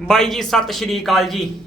ਬਾਈ ਜੀ, ਸਤਿ ਸ਼੍ਰੀ ਅਕਾਲ ਜੀ।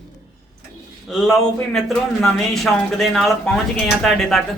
ਲਓ ਵੀ ਮਿੱਤਰੋ, ਨਵੇਂ ਸ਼ੌਂਕ ਦੇ ਨਾਲ ਪਹੁੰਚ ਗਏ ਆ ਤੁਹਾਡੇ ਤੱਕ।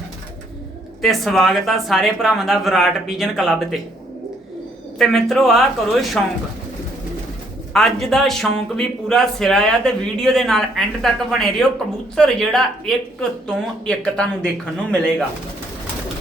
ਤੇ ਸਵਾਗਤ ਆ ਸਾਰੇ ਭਰਾਵਾਂ ਦਾ ਵਿਰਾਟ ਪੀਜਨ ਕਲੱਬ ਤੇ। ਤੇ ਮਿੱਤਰੋ ਆ ਕਰੋ ਸ਼ੌਂਕ। ਅੱਜ ਦਾ ਸ਼ੌਂਕ ਵੀ ਪੂਰਾ ਸਿਰਾ ਆ ਤੇ ਵੀਡੀਓ ਦੇ ਨਾਲ ਐਂਡ ਤੱਕ ਬਣੇ ਰਹੋ। ਕਬੂਤਰ ਜਿਹੜਾ ਇੱਕ ਤੋਂ ਇੱਕ ਤੁਹਾਨੂੰ ਦੇਖਣ ਨੂੰ ਮਿਲੇਗਾ।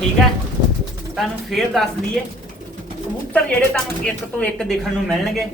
ਠੀਕ ਹੈ? ਤੁਹਾਨੂੰ ਫੇਰ ਦੱਸ ਦਈਏ, ਕਬੂਤਰ ਜਿਹੜੇ ਤੁਹਾਨੂੰ ਇੱਕ ਤੋਂ ਇੱਕ ਦੇਖਣ ਨੂੰ ਮਿਲਣਗੇ।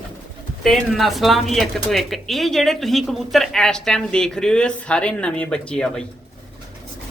ਤੇ ਨਸਲਾਂ ਵੀ ਇੱਕ ਤੋਂ ਇੱਕ। ਇਹ ਜਿਹੜੇ ਤੁਸੀਂ ਕਬੂਤਰ ਇਸ ਟਾਈਮ ਦੇਖ ਰਹੇ ਹੋ, ਇਹ ਸਾਰੇ ਨਵੇਂ ਬੱਚੇ ਆ ਬਾਈ।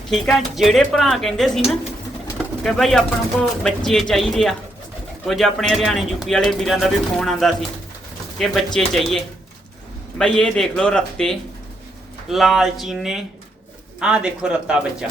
ਠੀਕ ਆ? ਜਿਹੜੇ ਭਰਾ ਕਹਿੰਦੇ ਸੀ ਨਾ ਕਿ ਭਾਈ ਆਪਣੇ ਕੋ ਬੱਚੇ ਚਾਹੀਦੇ ਆ। ਕੁਝ ਆਪਣੇ ਹਰਿਆਣੇ ਯੂਪੀ ਵਾਲੇ ਵੀਰਾਂ ਦਾ ਵੀ ਫੋਨ ਆਂਦਾ ਸੀ ਕਿ ਬੱਚੇ ਚਾਹੀਏ। ਬਾਈ ਇਹ ਦੇਖ ਲਓ ਰੱਤੇ, ਲਾਲ ਚੀਨੇ, ਆਹ ਦੇਖੋ ਰੱਤਾ ਬੱਚਾ।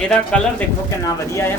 ਇਹਦਾ ਕਲਰ ਦੇਖੋ ਕਿੰਨਾ ਵਧੀਆ ਆ।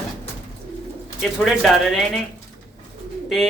ਇਹ ਥੋੜੇ ਡਰ ਰਹੇ ਨੇ ਤੇ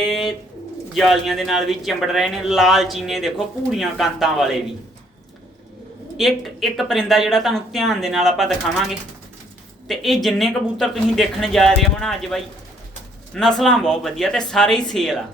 ਜਾਲੀਆਂ ਦੇ ਨਾਲ ਵੀ ਚਿੰਬੜ ਰਹੇ ਨੇ, ਲਾਲ ਚੀਨੇ ਦੇਖੋ ਪੂਰੀਆਂ ਕਾਂਤਾਂ ਵਾਲੇ ਵੀ। ਇੱਕ ਇੱਕ ਪਰਿੰਦਾ ਜਿਹੜਾ ਤੁਹਾਨੂੰ ਧਿਆਨ ਦੇ ਨਾਲ ਆਪਾਂ ਦਿਖਾਵਾਂਗੇ। ਤੇ ਇਹ ਜਿੰਨੇ ਕਬੂਤਰ ਤੁਸੀਂ ਦੇਖਣ ਜਾ ਰਹੇ ਹੋ ਨਾ ਅੱਜ ਬਾਈ, ਨਸਲਾਂ ਬਹੁਤ ਵਧੀਆ ਤੇ ਸਾਰੇ ਹੀ ਸੇਲ ਆ।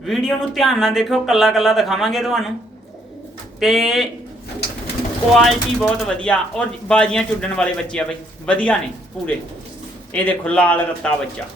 ਵੀਡੀਓ ਨੂੰ ਧਿਆਨ ਨਾਲ ਦੇਖਿਓ, ਕੱਲਾ ਕੱਲਾ ਦਿਖਾਵਾਂਗੇ ਤੁਹਾਨੂੰ। ਤੇ ਕੁਆਲਿਟੀ ਬਹੁਤ ਵਧੀਆ ਔਰ ਬਾਜੀਆਂ ਚੁੱਡਣ ਵਾਲੇ ਬੱਚੇ ਆ ਬਾਈ, ਵਧੀਆ ਨੇ ਪੂਰੇ। ਇਹ ਦੇਖੋ ਲਾਲ ਰੱਤਾ ਬੱਚਾ।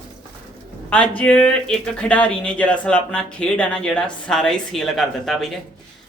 ਅੱਜ ਇੱਕ ਖਿਡਾਰੀ ਨੇ ਦਰਅਸਲ ਆਪਣਾ ਖੇਡ ਆ ਨਾ ਜਿਹੜਾ ਸਾਰਾ ਹੀ ਸੇਲ ਕਰ ਦਿੱਤਾ ਬਈ ਨੇ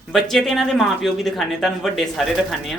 ਬੱਚੇ ਤੇ ਇਹਨਾਂ ਦੇ ਮਾਪਿਓ ਵੀ ਦਿਖਾਣੇ ਤੁਹਾਨੂੰ ਵੱਡੇ ਸਾਰੇ ਦਿਖਾਣੇ ਆ।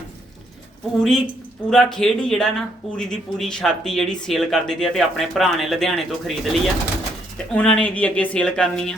ਪੂਰੀ, ਪੂਰਾ ਖੇਡ ਹੀ ਜਿਹੜਾ ਨਾ, ਪੂਰੀ ਦੀ ਪੂਰੀ ਛਾਤੀ ਜਿਹੜੀ ਸੇਲ ਕਰ ਦਿੱਤੀ ਆ ਤੇ ਆਪਣੇ ਭਰਾ ਨੇ ਲੁਧਿਆਣੇ ਤੋਂ ਖਰੀਦ ਲਈ ਆ। ਤੇ ਉਹਨਾਂ ਨੇ ਵੀ ਅੱਗੇ ਸੇਲ ਕਰਨੀ ਆ,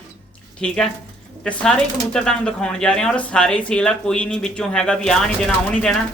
ਠੀਕ ਹੈ ਤੇ ਸਾਰੇ ਕਬੂਤਰ ਤੁਹਾਨੂੰ ਦਿਖਾਉਣ ਜਾ ਰਹੇ ਹਾਂ ਔਰ ਸਾਰੇ ਸੇਲ ਆ, ਕੋਈ ਨਹੀਂ ਵਿੱਚੋਂ ਹੈਗਾ ਵੀ ਆਹ ਨਹੀਂ ਦੇਣਾ, ਉਹ ਨਹੀਂ ਦੇਣਾ।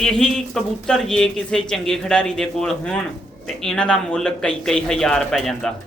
ਇਹੀ ਕਬੂਤਰ ਜੇ ਕਿਸੇ ਚੰਗੇ ਖਿਡਾਰੀ ਦੇ ਕੋਲ ਹੋਣ ਤੇ ਇਹਨਾਂ ਦਾ ਮੁੱਲ ਕਈ ਕਈ ਹਜ਼ਾਰ ਪੈ ਜਾਂਦਾ।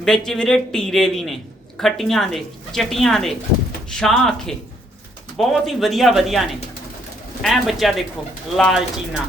ਵਿੱਚ ਵੀਰੇ ਟੀਰੇ ਵੀ ਨੇ, ਖੱਟੀਆਂ ਦੇ, ਚਟੀਆਂ ਦੇ ਸ਼ਾਹ ਆਖੇ। ਬਹੁਤ ਹੀ ਵਧੀਆ ਵਧੀਆ ਨੇ। ਐ ਬੱਚਾ ਦੇਖੋ, ਲਾਲ ਚੀਨਾ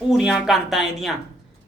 ਪੂਰੀਆਂ ਕਾਂਤਾਂ ਇਹਦੀਆਂ,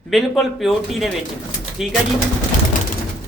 ਬਿਲਕੁਲ ਪਿਓਰਟੀ ਦੇ ਵਿੱਚ, ਠੀਕ ਹੈ ਜੀ?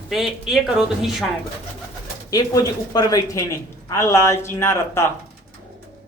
ਤੇ ਇਹ ਕਰੋ ਤੁਸੀਂ ਸ਼ੌਂਕ। ਇਹ ਕੁਝ ਉੱਪਰ ਬੈਠੇ ਨੇ ਆ ਲਾਲ ਚੀਨਾ ਰੱਤਾ।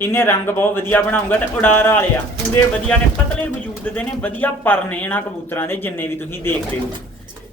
ਇਹਨੇ ਰੰਗ ਬਹੁਤ ਵਧੀਆ ਬਣਾਉਂਗਾ ਤੇ ਉਡਾਰ ਵਾਲੇ ਆ ਪੂਰੇ ਵਧੀਆ ਨੇ, ਪਤਲੇ ਵਜੂਦ ਦੇ ਨੇ, ਵਧੀਆ ਪਰ ਨੇ ਇਹਨਾਂ ਕਬੂਤਰਾਂ ਦੇ, ਜਿੰਨੇ ਵੀ ਤੁਸੀਂ ਦੇਖਦੇ ਹੋ।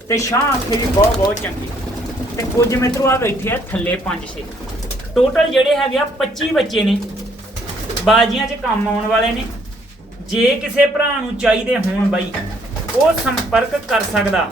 ਤੇ ਸ਼ਾਹ ਆਖੇ ਬਹੁਤ ਬਹੁਤ ਚੰਗੇ। ਤੇ ਕੁਝ ਮਿੱਤਰੋ ਆ ਬੈਠੇ ਆ ਥੱਲੇ 5-6 ਟੋਟਲ ਜਿਹੜੇ ਹੈਗੇ ਆ 25 ਬੱਚੇ ਨੇ। ਬਾਜੀਆਂ 'ਚ ਕੰਮ ਆਉਣ ਵਾਲੇ ਨੇ। ਜੇ ਕਿਸੇ ਭਰਾ ਨੂੰ ਚਾਹੀਦੇ ਹੋਣ ਬਾਈ ਉਹ ਸੰਪਰਕ ਕਰ ਸਕਦਾ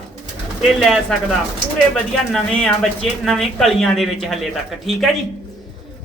ਤੇ ਲੈ ਸਕਦਾ। ਪੂਰੇ ਵਧੀਆ ਨਵੇਂ ਆ ਬੱਚੇ ਨਵੇਂ ਕਲੀਆਂ ਦੇ ਵਿੱਚ ਹੱਲੇ ਤੱਕ। ਠੀਕ ਹੈ ਜੀ?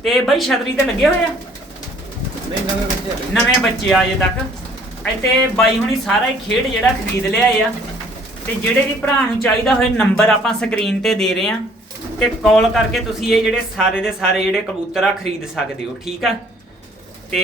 ਤੇ ਬਾਈ ਛਤਰੀ ਤੇ ਲੱਗੇ ਹੋਏ ਆ? ਨਹੀਂ ਨਵੇਂ ਬੱਚੇ ਨਵੇਂ ਬੱਚੇ ਆ ਅਜੇ ਤੱਕ। ਇੱਥੇ ਬਾਈ ਹੁਣੀ ਸਾਰਾ ਹੀ ਖੇਡ ਜਿਹੜਾ ਖਰੀਦ ਲਿਆਏ ਆ। ਤੇ ਜਿਹੜੇ ਵੀ ਭਰਾ ਨੂੰ ਚਾਹੀਦਾ ਹੋਏ ਨੰਬਰ ਆਪਾਂ ਸਕਰੀਨ ਤੇ ਦੇ ਰਹੇ ਆ ਤੇ ਕਾਲ ਕਰਕੇ ਤੁਸੀਂ ਇਹ ਜਿਹੜੇ ਸਾਰੇ ਦੇ ਸਾਰੇ ਜਿਹੜੇ ਕਬੂਤਰ ਆ ਖਰੀਦ ਸਕਦੇ ਹੋ, ਠੀਕ ਆ? ਤੇ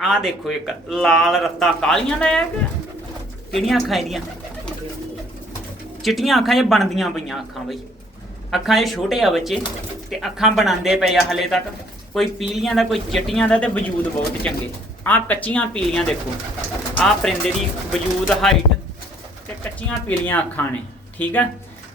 ਆਹ ਦੇਖੋ ਇੱਕ ਲਾਲ ਰੱਤਾ, ਕਾਲੀਆਂ ਦਾ ਹੈ ਕਿਹੜੀਆਂ ਅੱਖਾਂ ਇਹਦੀਆਂ? ਚਿੱਟੀਆਂ ਅੱਖਾਂ ਇਹ ਬਣਦੀਆਂ ਪਈਆਂ ਅੱਖਾਂ ਬਈ। ਅੱਖਾਂ ਇਹ ਛੋਟੇ ਆ ਬੱਚੇ ਤੇ ਅੱਖਾਂ ਬਣਾਉਂਦੇ ਪਏ ਆ ਹਲੇ ਤੱਕ। ਕੋਈ ਪੀਲੀਆਂ ਦਾ, ਕੋਈ ਚਿੱਟੀਆਂ ਦਾ ਤੇ ਵਜੂਦ ਬਹੁਤ ਚੰਗੇ। ਆਹ ਕੱਚੀਆਂ ਪੀਲੀਆਂ ਦੇਖੋ। ਆਹ ਪਰਿੰਦੇ ਦੀ ਵਜੂਦ ਹਾਈਟ ਤੇ ਕੱਚੀਆਂ ਪੀਲੀਆਂ ਅੱਖਾਂ ਨੇ, ਠੀਕ ਆ?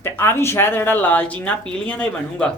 ਤੇ ਆ ਵੀ ਸ਼ਾਇਦ ਜਿਹੜਾ ਲਾਲ ਚੀਨਾ ਪੀਲੀਆਂ ਦਾ ਹੀ ਬਣੂਗਾ।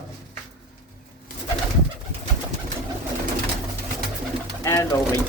ਐ ਲਓ ਬਈ।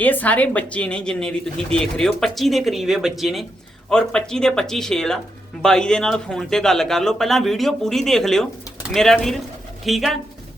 ਇਹ ਸਾਰੇ ਬੱਚੇ ਨੇ ਜਿੰਨੇ ਵੀ ਤੁਸੀਂ ਦੇਖ ਰਹੇ ਹੋ 25 ਦੇ ਕਰੀਬ ਇਹ ਬੱਚੇ ਨੇ। ਔਰ 25 ਦੇ 25 ਛੇਲ ਆ। ਬਾਈ ਦੇ ਨਾਲ ਫੋਨ ਤੇ ਗੱਲ ਕਰ ਲਓ। ਪਹਿਲਾਂ ਵੀਡੀਓ ਪੂਰੀ ਦੇਖ ਲਿਓ, ਮੇਰਾ ਵੀਰ, ਠੀਕ ਆ?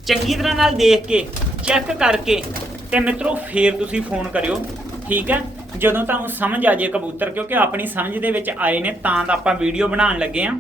ਚੰਗੀ ਤਰ੍ਹਾਂ ਨਾਲ ਦੇਖ ਕੇ, ਚੈੱਕ ਕਰਕੇ, ਤੇ ਮਿੱਤਰੋ, ਫੇਰ ਤੁਸੀਂ ਫੋਨ ਕਰਿਓ, ਠੀਕ ਹੈ ਜਦੋਂ ਤੁਹਾਨੂੰ ਸਮਝ ਆ ਜੇ ਕਬੂਤਰ, ਕਿਉਂਕਿ ਆਪਣੀ ਸਮਝ ਦੇ ਵਿੱਚ ਆਏ ਨੇ, ਤਾਂ ਤਾਂ ਆਪਾਂ ਵੀਡੀਓ ਬਣਾਉਣ ਲੱਗੇ ਆ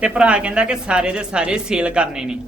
ਤੇ ਭਰਾ ਕਹਿੰਦਾ ਕਿ ਸਾਰੇ ਦੇ ਸਾਰੇ ਸੇਲ ਕਰਨੇ ਨੇ।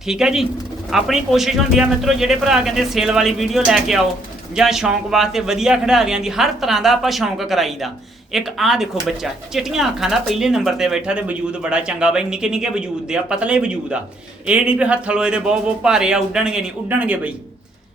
ਠੀਕ ਹੈ ਜੀ? ਆਪਣੀ ਕੋਸ਼ਿਸ਼ ਹੁੰਦੀ ਆ ਮਿੱਤਰੋ, ਜਿਹੜੇ ਭਰਾ ਕਹਿੰਦੇ ਸੇਲ ਵਾਲੀ ਵੀਡੀਓ ਲੈ ਕੇ ਆਓ, ਜਾਂ ਸ਼ੌਂਕ ਵਾਸਤੇ ਵਧੀਆ ਖਿਡਾਰੀਆਂ ਦੀ, ਹਰ ਤਰ੍ਹਾਂ ਦਾ ਆਪਾਂ ਸ਼ੌਂਕ ਕਰਾਈਦਾ। ਇੱਕ ਆਹ ਦੇਖੋ ਬੱਚਾ, ਚਿੱਟੀਆਂ ਅੱਖਾਂ ਦਾ ਪਹਿਲੇ ਨੰਬਰ ਤੇ ਬੈਠਾ ਤੇ ਵਜੂਦ ਬੜਾ ਚੰਗਾ ਬਈ ਨਿੱਕੇ ਨਿੱਕੇ ਵਜੂਦ ਦੇ ਆ, ਪਤਲੇ ਵਜੂਦ ਆ। ਇਹ ਨਹੀਂ ਵੀ ਹੱਥ ਲੋਏ ਦੇ ਬਹੁਤ ਬਹੁਤ ਭਾਰੇ ਆ, ਉੱਡਣਗੇ ਨਹੀਂ, ਉੱਡਣਗੇ ਬਈ।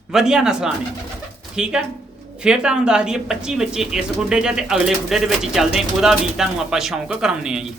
ਵਧੀਆ ਨਸਲਾਂ ਨੇ। ਠੀਕ ਹੈ? ਫਿਰ ਤੁਹਾਨੂੰ ਦੱਸ ਦਈਏ 25 ਬੱਚੇ ਇਸ ਗੁੱਡੇ 'ਚ ਤੇ ਅਗਲੇ ਖੁੱਡੇ ਦੇ ਵਿੱਚ ਚੱਲਦੇ ਉਹਦਾ ਵੀ ਤੁਹਾਨੂੰ ਆਪਾਂ ਸ਼ੌਂਕ ਕਰਾਉਂਦੇ ਆ ਜੀ।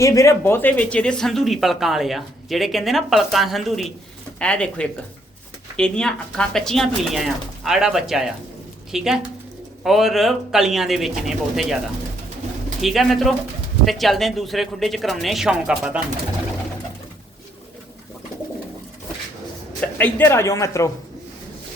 ਇਹ ਵੀਰੇ ਬਹੁਤੇ ਵਿੱਚ ਇਹਦੇ ਸੰਧੂਰੀ ਪਲਕਾਂ ਵਾਲੇ ਆ, ਜਿਹੜੇ ਕਹਿੰਦੇ ਨਾ ਪਲਕਾਂ ਸੰਧੂਰੀ। ਇਹ ਦੇਖੋ ਇੱਕ, ਇਹਦੀਆਂ ਅੱਖਾਂ ਕੱਚੀਆਂ ਪੀਲੀਆਂ ਆ ਆਹ ਬੱਚਾ ਆ, ਠੀਕ ਹੈ? ਔਰ ਕਲੀਆਂ ਦੇ ਵਿੱਚ ਨੇ ਬਹੁਤੇ ਜ਼ਿਆਦਾ। ਠੀਕ ਹੈ ਮਿੱਤਰੋ? ਤੇ ਚੱਲਦੇ ਦੂਸਰੇ ਖੁੱਡੇ 'ਚ ਕਰਾਉਂਦੇ ਸ਼ੌਂਕ ਆਪਾਂ ਤੁਹਾਨੂੰ। ਤੇ ਇੱਧਰ ਆ ਜਾਓ ਮਿੱਤਰੋ।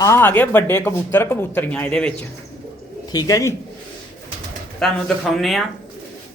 ਆ ਆ ਗਏ ਵੱਡੇ ਕਬੂਤਰ ਕਬੂਤਰੀਆਂ ਇਹਦੇ ਵਿੱਚ। ਠੀਕ ਹੈ ਜੀ? ਤੁਹਾਨੂੰ ਦਿਖਾਉਨੇ ਆ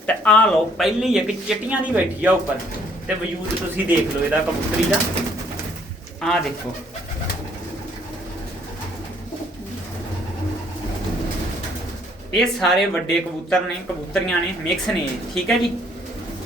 ਤੇ ਆ ਲਓ, ਪਹਿਲੀ ਇੱਕ ਚਟੀਆਂ ਦੀ ਬੈਠੀ ਆ ਉੱਪਰ। ਤੇ ਵਜੂਦ ਤੁਸੀਂ ਦੇਖ ਲਓ ਇਹਦਾ ਕਬੂਤਰੀ ਦਾ। ਆ ਦੇਖੋ। ਇਹ ਸਾਰੇ ਵੱਡੇ ਕਬੂਤਰ ਨੇ, ਕਬੂਤਰੀਆਂ ਨੇ ਮਿਕਸ ਨੇ। ਠੀਕ ਹੈ ਜੀ?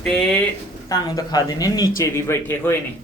ਤੇ ਤੁਹਾਨੂੰ ਦਿਖਾ ਦਿੰਨੇ ਨੀਚੇ ਵੀ ਬੈਠੇ ਹੋਏ ਨੇ।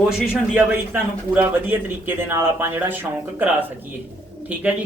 ਕੋਸ਼ਿਸ਼ ਹੁੰਦੀ ਆ ਬਈ ਤੁਹਾਨੂੰ ਪੂਰਾ ਵਧੀਆ ਤਰੀਕੇ ਦੇ ਨਾਲ ਆਪਾਂ ਜਿਹੜਾ ਸ਼ੌਂਕ ਕਰਾ ਸਕੀਏ। ਠੀਕ ਹੈ ਜੀ?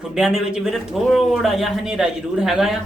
ਖੁੱਡਿਆਂ ਦੇ ਵਿੱਚ ਵੀਰੇ ਥੋੜਾ ਜਿਹਾ ਹਨੇਰਾ ਜ਼ਰੂਰ ਹੈਗਾ ਆ,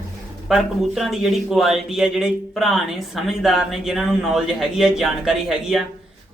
ਪਰ ਕਬੂਤਰਾਂ ਦੀ ਜਿਹੜੀ ਕੁਆਲਿਟੀ ਆ, ਜਿਹੜੇ ਭਰਾ ਨੇ, ਸਮਝਦਾਰ ਨੇ, ਜਿਨ੍ਹਾਂ ਨੂੰ ਨੌਲੇਜ ਹੈਗੀ ਆ, ਜਾਣਕਾਰੀ ਹੈਗੀ ਆ,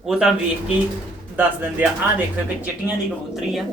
ਉਹ ਤਾਂ ਵੇਖ ਕੇ ਦੱਸ ਦਿੰਦੇ ਆ, ਆਹ ਦੇਖੋ ਕਿ ਚਿੱਟੀਆਂ ਦੀ ਕਬੂਤਰੀ ਆ।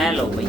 ਐ ਲਓ ਬਈ,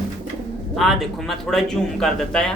ਆਹ ਦੇਖੋ, ਮੈਂ ਥੋੜਾ ਜ਼ੂਮ ਕਰ ਦਿੱਤਾ ਆ,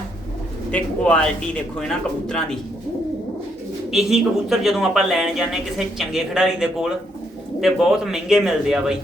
ਤੇ ਕੁਆਲਿਟੀ ਦੇਖੋ ਇਹਨਾਂ ਕਬੂਤਰਾਂ ਦੀ। ਇਹੀ ਕਬੂਤਰ ਜਦੋਂ ਆਪਾਂ ਲੈਣ ਜਾਂਦੇ ਕਿਸੇ ਚੰਗੇ ਖਿਡਾਰੀ ਦੇ ਕੋਲ, ਤੇ ਬਹੁਤ ਮਹਿੰਗੇ ਮਿਲਦੇ ਆ ਬਾਈ।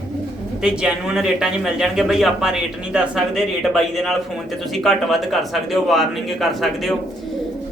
ਤੇ ਜੈਨੂਇਨ ਰੇਟਾਂ 'ਚ ਮਿਲ ਜਾਣਗੇ ਬਈ। ਆਪਾਂ ਰੇਟ ਨਹੀਂ ਦੱਸ ਸਕਦੇ। ਰੇਟ ਬਾਈ ਦੇ ਨਾਲ ਫੋਨ ਤੇ ਤੁਸੀਂ ਘੱਟ ਵੱਧ ਕਰ ਸਕਦੇ ਹੋ ਵਾਰਨਿੰਗ ਕਰ ਸਕਦੇ ਹੋ।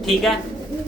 ਠੀਕ ਹੈ?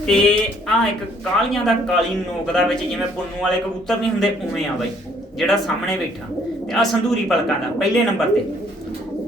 ਤੇ ਆ ਇੱਕ ਕਾਲੀਆਂ ਦਾ ਕਾਲੀ ਨੋਕ ਦਾ ਵਿੱਚ ਜਿਵੇਂ ਪੁੰਨੂ ਵਾਲੇ ਕਬੂਤਰ ਨਹੀਂ ਹੁੰਦੇ, ਉਵੇਂ ਆ ਬਾਈ। ਜਿਹੜਾ ਸਾਹਮਣੇ ਬੈਠਾ। ਤੇ ਆ ਸੰਧੂਰੀ ਪਲਕਾਂ ਦਾ, ਪਹਿਲੇ ਨੰਬਰ ਤੇ।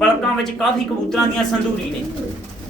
ਪਲਕਾਂ ਵਿੱਚ ਕਾਫੀ ਕਬੂਤਰਾਂ ਦੀਆਂ ਸੰਧੂਰੀ ਨੇ।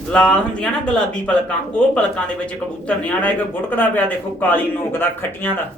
ਲਾਲ ਹੁੰਦੀਆਂ ਨਾ ਗੁਲਾਬੀ ਪਲਕਾਂ, ਉਹ ਪਲਕਾਂ ਦੇ ਵਿੱਚ ਕਬੂਤਰ ਨੇ ਆੜਾ ਇੱਕ ਗੁੜਕਦਾ ਪਿਆ, ਦੇਖੋ ਕਾਲੀ ਨੋਕ ਦਾ, ਖੱਟੀਆਂ ਦਾ।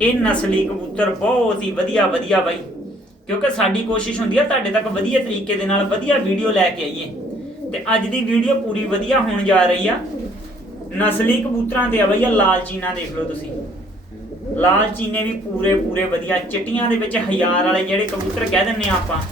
ਇਹ ਨਸਲੀ ਕਬੂਤਰ ਬਹੁਤ ਹੀ ਵਧੀਆ ਵਧੀਆ ਬਾਈ। ਕਿਉਂਕਿ ਸਾਡੀ ਕੋਸ਼ਿਸ਼ ਹੁੰਦੀ ਹੈ ਤੁਹਾਡੇ ਤੱਕ ਵਧੀਆ ਤਰੀਕੇ ਦੇ ਨਾਲ ਵਧੀਆ ਵੀਡੀਓ ਲੈ ਕੇ ਆਈਏ। ਤੇ ਅੱਜ ਦੀ ਵੀਡੀਓ ਪੂਰੀ ਵਧੀਆ ਹੋਣ ਜਾ ਰਹੀ ਆ। ਨਸਲੀ ਕਬੂਤਰਾਂ ਦੇ ਆ ਬਈ ਆ ਲਾਲ ਚੀਨਾ ਦੇਖ ਲਓ ਤੁਸੀਂ। ਲਾਲ ਚੀਨੇ ਵੀ ਪੂਰੇ ਪੂਰੇ ਵਧੀਆ। ਚਿੱਟੀਆਂ ਦੇ ਵਿੱਚ ਹਜ਼ਾਰ ਵਾਲੇ ਜਿਹੜੇ ਕਬੂਤਰ ਕਹਿ ਦਿੰਨੇ ਆ ਆਪਾਂ।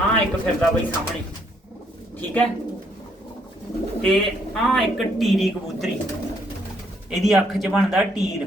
ਆ ਇੱਕ ਫਿਰਦਾ ਬਈ ਸਾਹਮਣੇ। ਠੀਕ ਹੈ? ਤੇ ਆ ਇੱਕ ਟੀਰੀ ਕਬੂਤਰੀ। ਇਹਦੀ ਅੱਖ 'ਚ ਬਣਦਾ ਟੀਰ।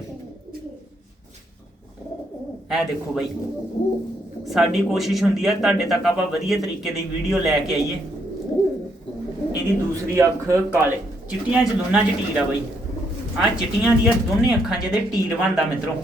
ਇਹ ਦੇਖੋ ਬਈ। ਸਾਡੀ ਕੋਸ਼ਿਸ਼ ਹੁੰਦੀ ਆ, ਤੁਹਾਡੇ ਤੱਕ ਆਪਾਂ ਵਧੀਆ ਤਰੀਕੇ ਦੀ ਵੀਡੀਓ ਲੈ ਕੇ ਆਈਏ। ਇਹਦੀ ਦੂਸਰੀ ਅੱਖ ਕਾਲੇ। ਚਿੱਟੀਆਂ 'ਚ ਦੋਨਾਂ 'ਚ ਟੀਰ ਆ ਬਾਈ। ਆ ਚਿੱਟੀਆਂ ਦੀਆਂ ਦੋਨੇ ਅੱਖਾਂ 'ਚ ਇਹਦੇ ਟੀਰ ਬਣਦਾ ਮਿੱਤਰੋ।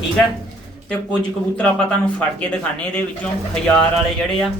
ਠੀਕ ਹੈ ਤੇ ਕੁਝ ਕਬੂਤਰ ਆਪਾਂ ਤੁਹਾਨੂੰ ਫੜ ਕੇ ਦਿਖਾਣੇ ਇਹਦੇ ਵਿੱਚੋਂ। ਹਜ਼ਾਰ ਵਾਲੇ ਜਿਹੜੇ ਆ,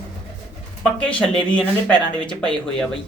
ਪੱਕੇ ਛੱਲੇ ਵੀ ਇਹਨਾਂ ਦੇ ਪੈਰਾਂ ਦੇ ਵਿੱਚ ਪਏ ਹੋਏ ਆ ਬਈ।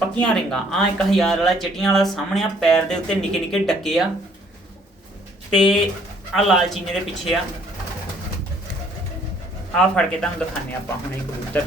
ਪੱਕੀਆਂ ਰਿੰਗਾਂ। ਆ ਇੱਕ ਵਾਲਾ ਚਿੱਟੀਆਂ ਵਾਲਾ ਸਾਹਮਣੇ ਆ, ਪੈਰ ਦੇ ਉੱਤੇ ਨਿੱਕੇ ਨਿੱਕੇ ਡੱਕੇ ਆ। ਤੇ ਆ ਲਾਲ ਚੀਨੇ ਦੇ ਪਿੱਛੇ ਆ। ਆ ਫੜ ਕੇ ਤੁਹਾਨੂੰ ਦਿਖਾਣੇ ਆਪਾਂ ਹੁਣ ਕਬੂਤਰ।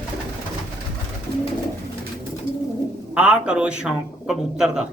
ਆ ਕਰੋ ਸ਼ੌਂਕ ਕਬੂਤਰ ਦਾ।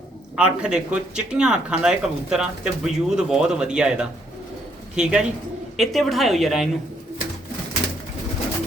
ਅੱਖ ਦੇਖੋ, ਚਿੱਟੀਆਂ ਅੱਖਾਂ ਦਾ ਇਹ ਕਬੂਤਰ ਆ ਤੇ ਵਜੂਦ ਬਹੁਤ ਵਧੀਆ ਇਹਦਾ। ਠੀਕ ਹੈ ਜੀ? ਇੱਥੇ ਬਿਠਾਇਓ ਜਰਾ ਇਹਨੂੰ।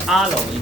ਆ ਲਓ ਜੀ।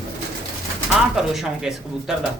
ਆ ਕਰੋ ਸ਼ੌਂਕ ਇਸ ਕਬੂਤਰ ਦਾ।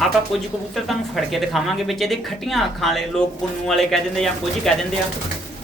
ਆਪਾਂ ਕੁਝ ਕਬੂਤਰ ਤੁਹਾਨੂੰ ਫੜ ਕੇ ਦਿਖਾਵਾਂਗੇ ਵਿੱਚ, ਇਹਦੇ ਖੱਟੀਆਂ ਅੱਖਾਂ ਵਾਲੇ ਲੋਕ ਪੁੰਨੂ ਵਾਲੇ ਕਹਿ ਦਿੰਦੇ ਜਾਂ ਕੁਝ ਕਹਿ ਦਿੰਦੇ ਆ।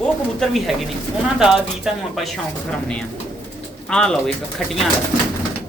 ਉਹ ਕਬੂਤਰ ਵੀ ਹੈਗੇ ਨੇ, ਉਹਨਾਂ ਦਾ ਵੀ ਤੁਹਾਨੂੰ ਆਪਾਂ ਸ਼ੌਂਕ ਕਰਾਉਂਦੇ ਆ। ਆ ਲਓ ਇੱਕ ਖੱਟੀਆਂ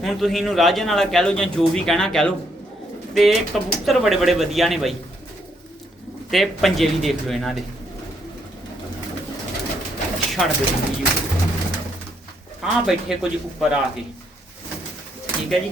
ਹੁਣ ਤੁਸੀਂ ਇਹਨੂੰ ਰਾਜਨ ਵਾਲਾ ਕਹਿ ਲਓ ਜਾਂ ਜੋ ਵੀ ਕਹਿਣਾ ਕਹਿ ਲਓ। ਤੇ ਕਬੂਤਰ ਬੜੇ ਬੜੇ ਵਧੀਆ ਨੇ ਬਾਈ। ਤੇ ਪੰਜੇ ਵੀ ਦੇਖ ਲਓ ਇਹਨਾਂ ਦੇ। ਛੱਡ ਦੇ ਜੀ। ਆ ਬੈਠੇ ਕੁਝ ਉੱਪਰ ਆ ਕੇ। ਠੀਕ ਹੈ ਜੀ।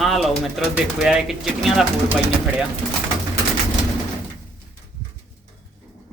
ਆ ਲਓ ਮਿੱਤਰੋ, ਦੇਖੋ ਇਹ ਇੱਕ ਚਿੱਟੀਆਂ ਦਾ ਫੂਲ ਪਾਈ ਨੇ ਫੜਿਆ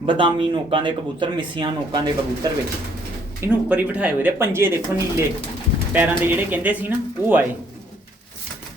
ਬਦਾਮੀ ਨੋਕਾਂ ਦੇ ਕਬੂਤਰ, ਮਿੱਸੀਆਂ ਨੋਕਾਂ ਦੇ ਕਬੂਤਰ ਵਿੱਚ। ਇਹਨੂੰ ਉੱਪਰ ਹੀ ਬਿਠਾਏ ਹੋਏ ਦੇ ਪੰਜੇ ਦੇਖੋ ਨੀਲੇ। ਪੈਰਾਂ ਦੇ ਜਿਹੜੇ ਕਹਿੰਦੇ ਸੀ ਨਾ, ਉਹ ਆਏ।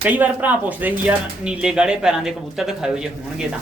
ਕਈ ਵਾਰ ਭਰਾ ਪੁੱਛਦੇ ਸੀ, ਯਾਰ, ਨੀਲੇ ਗਾੜੇ ਪੈਰਾਂ ਦੇ ਕਬੂਤਰ ਦਿਖਾਇਓ ਜੇ ਹੋਣਗੇ ਤਾਂ।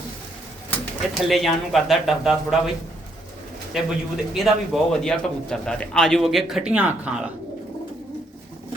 ਇਹ ਥੱਲੇ ਜਾਣ ਨੂੰ ਕਰਦਾ ਡਰਦਾ ਥੋੜਾ ਬਈ। ਤੇ ਵਜੂਦ, ਇਹਦਾ ਵੀ ਬਹੁਤ ਵਧੀਆ ਕਬੂਤਰ ਦਾ। ਤੇ ਆਜੋ ਅੱਗੇ ਖੱਟੀਆਂ ਅੱਖਾਂ ਵਾਲਾ।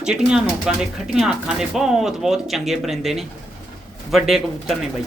ਚਿੱਟੀਆਂ ਨੋਕਾਂ ਦੇ, ਖੱਟੀਆਂ ਅੱਖਾਂ ਦੇ ਬਹੁਤ ਬਹੁਤ ਚੰਗੇ ਪਰਿੰਦੇ ਨੇ। ਵੱਡੇ ਕਬੂਤਰ ਨੇ ਬਾਈ।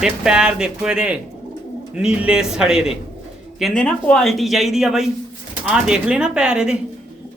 ਤੇ ਪੈਰ ਦੇਖੋ ਇਹਦੇ, ਨੀਲੇ ਸੜੇ ਦੇ। ਕਹਿੰਦੇ ਨਾ ਕੁਆਲਿਟੀ ਚਾਹੀਦੀ ਆ ਬਾਈ। ਆਹ ਦੇਖ ਲੈ ਨਾ ਪੈਰ ਇਹਦੇ।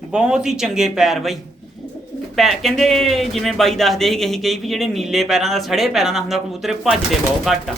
ਬਹੁਤ ਹੀ ਚੰਗੇ ਪੈਰ ਬਾਈ। ਪੈ ਕਹਿੰਦੇ ਜਿਵੇਂ ਬਾਈ ਦੱਸਦੇ ਸੀਗੇ ਅਸੀਂ ਕਈ ਵੀ ਜਿਹੜੇ ਨੀਲੇ ਪੈਰਾਂ ਦਾ, ਸੜੇ ਪੈਰਾਂ ਦਾ ਹੁੰਦਾ, ਕਬੂਤਰ ਭੱਜਦੇ ਬਹੁਤ ਘੱਟ ਆ।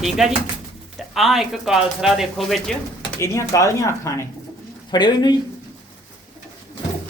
ਠੀਕ ਆ ਜੀ? ਤੇ ਆਹ ਇੱਕ ਕਾਲਸਰਾ ਦੇਖੋ ਵਿੱਚ, ਇਹਦੀਆਂ ਕਾਲੀਆਂ ਅੱਖਾਂ ਨੇ। ਫੜਿਓ ਇਹਨੂੰ ਜੀ।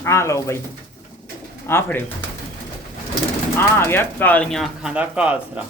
ਆ ਲਓ ਬਾਈ। ਆ ਫੜਿਓ। ਆ ਆ ਗਿਆ ਕਾਲੀਆਂ ਅੱਖਾਂ ਦਾ ਕਾਲਸਰਾ।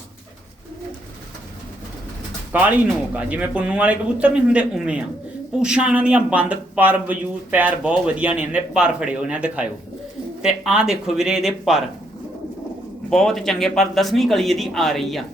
ਕਾਲੀ ਨੋਕ ਆ, ਜਿਵੇਂ ਪੁੰਨੂ ਵਾਲੇ ਕਬੂਤਰ ਨਹੀਂ ਹੁੰਦੇ, ਉਵੇਂ ਆ। ਪੂਛਾਂ ਇਹਨਾਂ ਦੀਆਂ ਬੰਦ ਪਰ ਵਜੂਦ ਪੈਰ ਬਹੁਤ ਵਧੀਆ ਨੇ ਇਹਦੇ, ਪਰ ਫੜਿਓ ਇਹਨਾਂ ਦਿਖਾਇਓ। ਤੇ ਆਹ ਦੇਖੋ ਵੀਰੇ ਇਹਦੇ ਪਰ। ਬਹੁਤ ਚੰਗੇ ਪਰ ਦਸਵੀਂ ਕਲੀ ਇਹਦੀ ਆ ਰਹੀ ਆ।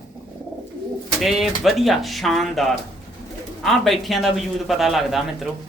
ਤੇ ਵਧੀਆ, ਸ਼ਾਨਦਾਰ। ਆਹ ਬੈਠਿਆਂ ਦਾ ਵਜੂਦ ਪਤਾ ਲੱਗਦਾ ਮਿੱਤਰੋ।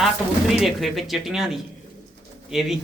ਆਹ ਕਬੂਤਰੀ ਦੇਖੋ ਇੱਕ ਚਿੱਟੀਆਂ ਦੀ। ਇਹ ਵੀ।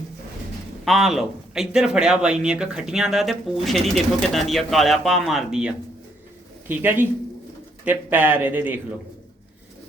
ਆ ਲਓ, ਇੱਧਰ ਫੜਿਆ ਬਾਈ ਨੇ ਇੱਕ ਖੱਟੀਆਂ ਦਾ ਤੇ ਪੂਛ ਇਹਦੀ ਦੇਖੋ ਕਿਦਾਂ ਦੀ ਆ, ਕਾਲਿਆ ਭਾ ਮਾਰਦੀ ਆ। ਠੀਕ ਹੈ ਜੀ? ਤੇ ਪੈਰ ਇਹਦੇ ਦੇਖ ਲਓ।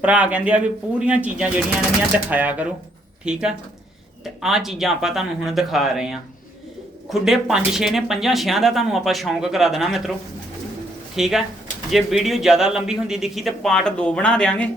ਭਰਾ ਕਹਿੰਦੇ ਆ ਵੀ ਪੂਰੀਆਂ ਚੀਜ਼ਾਂ ਜਿਹੜੀਆਂ ਇਹਨਾਂ ਦੀਆਂ ਦਿਖਾਇਆ ਕਰੋ। ਠੀਕ ਆ? ਤੇ ਆ ਚੀਜ਼ਾਂ ਆਪਾਂ ਤੁਹਾਨੂੰ ਹੁਣ ਦਿਖਾ ਰਹੇ ਆ। ਖੁੱਡੇ 5-6 ਨੇ 5-6 ਦਾ ਤੁਹਾਨੂੰ ਆਪਾਂ ਸ਼ੌਂਕ ਕਰਾ ਦੇਣਾ ਮਿੱਤਰੋ। ਠੀਕ ਆ? ਜੇ ਵੀਡੀਓ ਜ਼ਿਆਦਾ ਲੰਬੀ ਹੁੰਦੀ ਦਿਖੀ ਤੇ ਪਾਰਟ 2 ਬਣਾ ਦੇਾਂਗੇ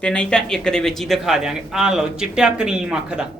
ਤੇ ਨਹੀਂ ਤਾਂ ਇੱਕ ਦੇ ਵਿੱਚ ਹੀ ਦਿਖਾ ਦਿਆਂਗੇ। ਆਹ ਲਓ, ਚਿੱਟਾ ਕਰੀਮ ਅੱਖ ਦਾ।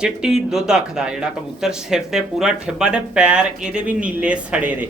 ਚਿੱਟੀ ਦੁੱਧ ਅੱਖ ਦਾ ਜਿਹੜਾ ਕਬੂਤਰ, ਸਿਰ ਤੇ ਪੂਰਾ ਠਿੱਬਾ ਤੇ ਪੈਰ ਇਹਦੇ ਵੀ ਨੀਲੇ ਸੜੇ ਦੇ।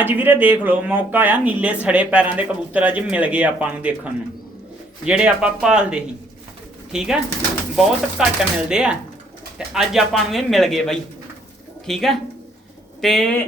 ਅੱਜ ਵੀਰੇ ਦੇਖ ਲਓ, ਮੌਕਾ ਆ ਨੀਲੇ ਸੜੇ ਪੈਰਾਂ ਦੇ ਕਬੂਤਰ ਅੱਜ ਮਿਲ ਗਏ ਆਪਾਂ ਨੂੰ ਦੇਖਣ ਨੂੰ। ਜਿਹੜੇ ਆਪਾਂ ਭਾਲਦੇ ਸੀ। ਠੀਕ ਹੈ ਬਹੁਤ ਘੱਟ ਮਿਲਦੇ ਆ। ਤੇ ਅੱਜ ਆਪਾਂ ਨੂੰ ਇਹ ਮਿਲ ਗਏ ਬਾਈ। ਠੀਕ ਹੈ ਤੇ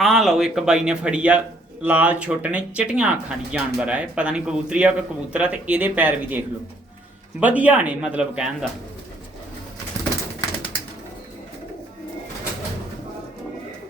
ਆ ਲਓ, ਇੱਕ ਬਾਈ ਨੇ ਫੜੀ ਆ ਲਾਲ ਛੋਟੇ ਨੇ ਚਟੀਆਂ ਅੱਖਾਂ ਦੀ ਜਾਨਵਰ ਆ ਪਤਾ ਨਹੀਂ ਕਬੂਤਰੀ ਆ ਕਿ ਕਬੂਤਰ ਆ ਤੇ ਇਹਦੇ ਪੈਰ ਵੀ ਦੇਖ ਲਓ। ਵਧੀਆ ਨੇ ਮਤਲਬ ਕਹਿਣ ਦਾ।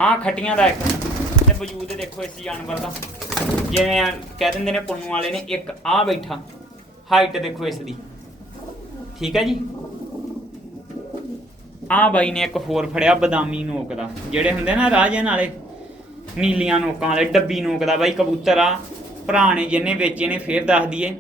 ਆਹ ਖੱਟੀਆਂ ਦਾ ਇੱਕ। ਤੇ ਵਜੂਦ ਦੇਖੋ ਇਸ ਜਾਨਵਰ ਦਾ। ਜਿਵੇਂ ਕਹਿ ਦਿੰਦੇ ਨੇ ਪੁੰਨੂ ਵਾਲੇ ਨੇ ਇੱਕ। ਆ ਬੈਠਾ। ਹਾਈਟ ਦੇਖੋ ਇਸ ਦੀ। ਠੀਕ ਹੈ ਜੀ? ਆ ਬਾਈ ਨੇ ਇੱਕ ਹੋਰ ਫੜਿਆ ਬਦਾਮੀ ਨੋਕ ਦਾ। ਜਿਹੜੇ ਹੁੰਦੇ ਨਾ ਰਾਜਨ ਵਾਲੇ ਨੀਲੀਆਂ ਨੋਕਾਂ ਵਾਲੇ, ਡੱਬੀ ਨੋਕ ਦਾ ਬਾਈ ਕਬੂਤਰ ਆ। ਭਰਾ ਨੇ ਜਿਹਨੇ ਵੇਚੇ ਨੇ, ਫੇਰ ਦੱਸ ਦਈਏ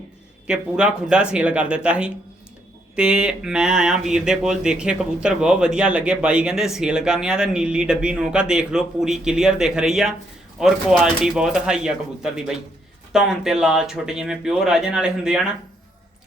ਕਿ ਪੂਰਾ ਖੁੱਡਾ ਸੇਲ ਕਰ ਦਿੱਤਾ ਸੀ। ਤੇ ਮੈਂ ਆਇਆ ਵੀਰ ਦੇ ਕੋਲ, ਦੇਖੇ ਕਬੂਤਰ ਬਹੁਤ ਵਧੀਆ ਲੱਗੇ। ਬਾਈ ਕਹਿੰਦੇ ਸੇਲ ਕਰਨੀ ਆ ਤਾਂ ਨੀਲੀ ਡੱਬੀ ਨੋਕ ਆ, ਦੇਖ ਲਓ, ਪੂਰੀ ਕਲੀਅਰ ਦਿਖ ਰਹੀ ਆ ਔਰ ਕੁਆਲਿਟੀ ਬਹੁਤ ਹਾਈ ਆ ਕਬੂਤਰ ਦੀ ਬਾਈ। ਧੌਣ ਤੇ ਲਾਲ ਛੋਟੇ ਜਿਵੇਂ ਪਿਓਰ ਰਾਜਨ ਵਾਲੇ ਹੁੰਦੇ ਆ ਨਾ,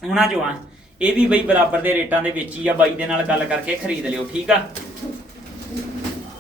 ਉਹਨਾਂ ਚੋਂ ਆ। ਇਹ ਵੀ ਬਈ ਬਰਾਬਰ ਦੇ ਰੇਟਾਂ ਦੇ ਵਿੱਚ ਹੀ ਆ, ਬਾਈ ਦੇ ਨਾਲ ਗੱਲ ਕਰਕੇ ਖਰੀਦ ਲਿਓ, ਠੀਕ ਆ?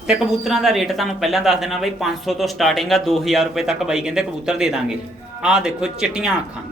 ਤੇ ਕਬੂਤਰਾਂ ਦਾ ਰੇਟ ਤੁਹਾਨੂੰ ਪਹਿਲਾਂ ਦੱਸ ਦੇਣਾ ਬਈ 500 ਤੋਂ ਸਟਾਰਟਿੰਗ ਆ 2000 ਰੁਪਏ ਤੱਕ ਬਾਈ ਕਹਿੰਦੇ ਕਬੂਤਰ ਦੇ ਦਾਂਗੇ। ਆਹ ਦੇਖੋ ਚਿੱਟੀਆਂ ਅੱਖਾਂ।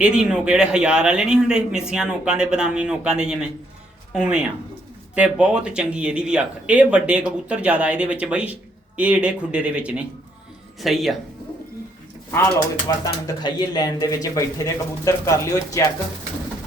ਇਹਦੀ ਨੋਕ ਜਿਹੜੇ ਹਜ਼ਾਰ ਵਾਲੇ ਨਹੀਂ ਹੁੰਦੇ, ਮਿੱਸੀਆਂ ਨੋਕਾਂ ਦੇ, ਬਦਾਮੀ ਨੋਕਾਂ ਦੇ ਜਿਵੇਂ, ਉਵੇਂ ਆ। ਤੇ ਬਹੁਤ ਚੰਗੀ ਇਹਦੀ ਵੀ ਅੱਖ। ਇਹ ਵੱਡੇ ਕਬੂਤਰ ਜ਼ਿਆਦਾ ਇਹਦੇ ਵਿੱਚ ਬਈ, ਇਹ ਜਿਹੜੇ ਖੁੱਡੇ ਦੇ ਵਿੱਚ ਨੇ। ਸਹੀ ਆ। ਆਹ ਲਓ ਇੱਕ ਵਾਰ ਤੁਹਾਨੂੰ ਦਿਖਾਈਏ ਲਾਈਨ ਦੇ ਵਿੱਚ ਬੈਠੇ ਦੇ ਕਬੂਤਰ, ਕਰ ਲਿਓ ਚੈੱਕ।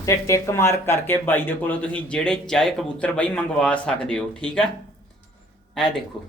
ਤੇ ਟਿਕ ਮਾਰ ਕਰਕੇ ਬਾਈ ਦੇ ਕੋਲੋਂ ਤੁਸੀਂ ਜਿਹੜੇ ਚਾਹੇ ਕਬੂਤਰ ਬਾਈ ਮੰਗਵਾ ਸਕਦੇ ਹੋ, ਠੀਕ ਹੈ ਇਹ ਦੇਖੋ।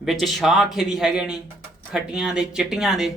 ਵਿੱਚ ਸ਼ਾਹ ਅੱਖੇ ਵੀ ਹੈਗੇ ਨੇ, ਖੱਟੀਆਂ ਦੇ, ਚਿੱਟੀਆਂ ਦੇ,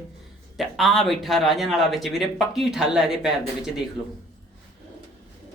ਤੇ ਆ ਬੈਠਾ ਰਾਜਨ ਵਾਲਾ ਵਿੱਚ ਵੀਰੇ, ਪੱਕੀ ਠੱਲ ਹੈ ਇਹਦੇ ਪੈਰ ਦੇ ਵਿੱਚ, ਦੇਖ ਲਓ।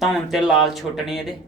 ਧੌਣ ਤੇ ਲਾਲ ਛੁੱਟ ਨੇ ਇਹਦੇ।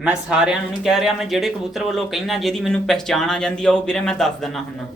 ਮੈਂ ਸਾਰਿਆਂ ਨੂੰ ਨਹੀਂ ਕਹਿ ਰਿਹਾ, ਮੈਂ ਜਿਹੜੇ ਕਬੂਤਰ ਵੱਲੋਂ ਕਹਿਣਾ ਜਿਹਦੀ ਮੈਨੂੰ ਪਹਿਚਾਣ ਆ ਜਾਂਦੀ ਆ, ਉਹ ਵੀਰੇ ਮੈਂ ਦੱਸ ਦਿੰਦਾ ਹੁੰਨਾ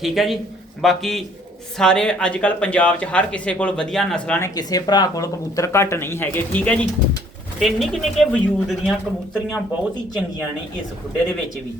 ਠੀਕ ਹੈ ਜੀ? ਬਾਕੀ ਸਾਰੇ ਅੱਜ ਕੱਲ ਪੰਜਾਬ 'ਚ ਹਰ ਕਿਸੇ ਕੋਲ ਵਧੀਆ ਨਸਲਾਂ ਨੇ, ਕਿਸੇ ਭਰਾ ਕੋਲ ਕਬੂਤਰ ਘੱਟ ਨਹੀਂ ਹੈਗੇ, ਠੀਕ ਹੈ ਜੀ? ਤੇ ਨਿੱਕੇ ਨਿੱਕੇ ਵਜੂਦ ਦੀਆਂ ਕਬੂਤਰੀਆਂ ਬਹੁਤ ਹੀ ਚੰਗੀਆਂ ਨੇ ਇਸ ਖੁੱਡੇ ਦੇ ਵਿੱਚ ਵੀ।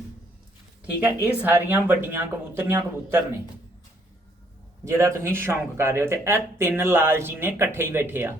ਠੀਕ ਹੈ, ਇਹ ਸਾਰੀਆਂ ਵੱਡੀਆਂ ਕਬੂਤਰੀਆਂ ਕਬੂਤਰ ਨੇ। ਜਿਹਦਾ ਤੁਸੀਂ ਸ਼ੌਂਕ ਕਰ ਰਹੇ ਹੋ ਤੇ ਇਹ ਤਿੰਨ ਲਾਲਚੀ ਨੇ ਇਕੱਠੇ ਹੀ ਬੈਠੇ ਆ।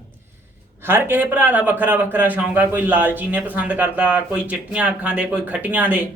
ਹਰ ਕਿਸੇ ਭਰਾ ਦਾ ਵੱਖਰਾ ਵੱਖਰਾ ਸ਼ੌਂਕ ਆ, ਕੋਈ ਲਾਲਚੀ ਨੇ ਪਸੰਦ ਕਰਦਾ, ਕੋਈ ਚਿੱਟੀਆਂ ਅੱਖਾਂ ਦੇ, ਕੋਈ ਖੱਟੀਆਂ ਦੇ।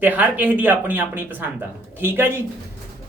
ਤੇ ਹਰ ਕਿਸੇ ਦੀ ਆਪਣੀ ਆਪਣੀ ਪਸੰਦ ਆ। ਠੀਕ ਆ ਜੀ?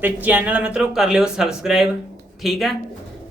ਤੇ ਚੈਨਲ ਮਿੱਤਰੋ, ਕਰ ਲਿਓ ਸਬਸਕ੍ਰਾਈਬ ਠੀਕ ਹੈ?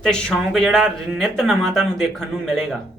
ਤੇ ਸ਼ੌਂਕ ਜਿਹੜਾ ਨਿਤ ਨਵਾਂ ਤੁਹਾਨੂੰ ਦੇਖਣ ਨੂੰ ਮਿਲੇਗਾ।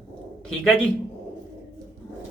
ਠੀਕ ਹੈ ਜੀ।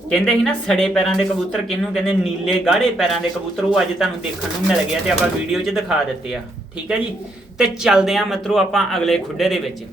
ਕਹਿੰਦੇ ਸੀ ਨਾ, ਸੜੇ ਪੈਰਾਂ ਦੇ ਕਬੂਤਰ ਕਿਹਨੂੰ ਕਹਿੰਦੇ? ਨੀਲੇ ਗਾੜੇ ਪੈਰਾਂ ਦੇ ਕਬੂਤਰ। ਉਹ ਅੱਜ ਤੁਹਾਨੂੰ ਦੇਖਣ ਨੂੰ ਮਿਲ ਗਿਆ ਤੇ ਆਪਾਂ ਵੀਡੀਓ 'ਚ ਦਿਖਾ ਦਿੱਤੇ ਆ। ਠੀਕ ਹੈ ਜੀ। ਤੇ ਚੱਲਦੇ ਆ ਮਿੱਤਰੋ ਆਪਾਂ ਅਗਲੇ ਖੁੱਡੇ ਦੇ ਵਿੱਚ।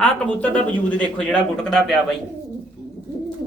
ਆਹ ਕਬੂਤਰ ਦਾ ਵਜੂਦ ਦੇਖੋ ਜਿਹੜਾ ਗੁਟਕਦਾ ਪਿਆ ਬਾਈ।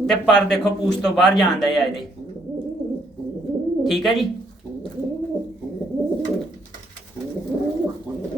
ਤੇ ਪਰ ਦੇਖੋ, ਪੂਛ ਤੋਂ ਬਾਹਰ ਜਾਂਦਾ ਆ ਇਹਦੇ। ਠੀਕ ਹੈ ਜੀ।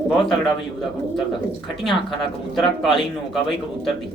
ਬਹੁਤ ਤਗੜਾ ਵਜੂਦ ਆ ਕਬੂਤਰ ਦਾ। ਖੱਟੀਆਂ ਅੱਖਾਂ ਦਾ ਕਬੂਤਰ ਆ, ਕਾਲੀ ਨੋਕ ਆ ਬਾਈ ਕਬੂਤਰ ਦੀ।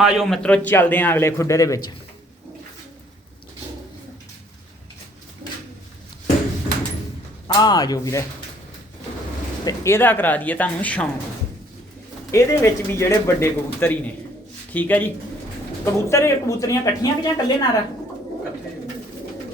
ਆਜੋ ਮਿੱਤਰੋ, ਚੱਲਦੇ ਆਂ ਅਗਲੇ ਖੁੱਡੇ ਦੇ ਵਿੱਚ। ਆ ਆਜੋ ਵੀਰੇ। ਤੇ ਇਹਦਾ ਕਰਾ ਦਈਏ ਤੁਹਾਨੂੰ ਸ਼ੌਂਕ। ਇਹਦੇ ਵਿੱਚ ਵੀ ਜਿਹੜੇ ਵੱਡੇ ਕਬੂਤਰ ਹੀ ਨੇ। ਠੀਕ ਹੈ ਜੀ? ਕਬੂਤਰ ਇਹ ਕਬੂਤਰੀਆਂ ਇਕੱਠੀਆਂ ਕਿ ਜਾਂ ਇਕੱਲੇ ਨਾਰਾ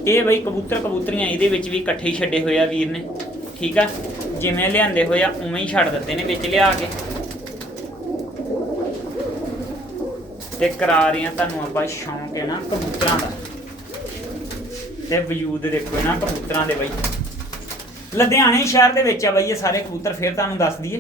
ਇਹ ਬਈ ਕਬੂਤਰ, ਕਬੂਤਰੀਆਂ ਇਹਦੇ ਵਿੱਚ ਵੀ ਇਕੱਠੇ ਹੀ ਛੱਡੇ ਹੋਏ ਆ ਵੀਰ ਨੇ। ਠੀਕ ਆ? ਜਿਵੇਂ ਲਿਆਂਦੇ ਹੋਏ ਆ, ਉਵੇਂ ਹੀ ਛੱਡ ਦਿੱਤੇ ਨੇ ਵਿੱਚ ਲਿਆ ਕੇ। ਤੇ ਕਰਾ ਰਹੇ ਆ ਤੁਹਾਨੂੰ ਆਪਾਂ ਸ਼ੌਂਕ ਹੈ ਨਾ ਕਬੂਤਰਾਂ ਦਾ। ਤੇ ਵਜੂਦ ਦੇਖੋ ਇਹਨਾਂ ਕਬੂਤਰਾਂ ਦੇ ਬਈ। ਲੁਧਿਆਣੇ ਸ਼ਹਿਰ ਦੇ ਵਿੱਚ ਆ ਬਈ ਇਹ ਸਾਰੇ ਕਬੂਤਰ, ਫਿਰ ਤੁਹਾਨੂੰ ਦੱਸ ਦਈਏ।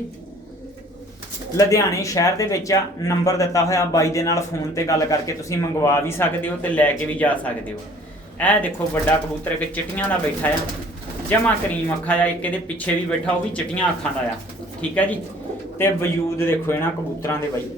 ਲੁਧਿਆਣੇ ਸ਼ਹਿਰ ਦੇ ਵਿੱਚ ਆ ਨੰਬਰ ਦਿੱਤਾ ਹੋਇਆ ਬਾਈ ਦੇ ਨਾਲ ਫੋਨ ਤੇ ਗੱਲ ਕਰਕੇ ਤੁਸੀਂ ਮੰਗਵਾ ਵੀ ਸਕਦੇ ਹੋ ਤੇ ਲੈ ਕੇ ਵੀ ਜਾ ਸਕਦੇ ਹੋ। ਇਹ ਦੇਖੋ ਵੱਡਾ ਕਬੂਤਰ ਇੱਕ ਚਿੱਟੀਆਂ ਦਾ ਬੈਠਾ ਆ। ਜਮਾ ਕਰੀਮ ਅੱਖਾਂ ਆ ਇੱਕ ਇਹਦੇ ਪਿੱਛੇ ਵੀ ਬੈਠਾ, ਉਹ ਵੀ ਚਿੱਟੀਆਂ ਅੱਖਾਂ ਦਾ ਆ। ਠੀਕ ਹੈ ਜੀ? ਤੇ ਵਜੂਦ ਦੇਖੋ ਇਹਨਾਂ ਕਬੂਤਰਾਂ ਦੇ ਬਾਈ।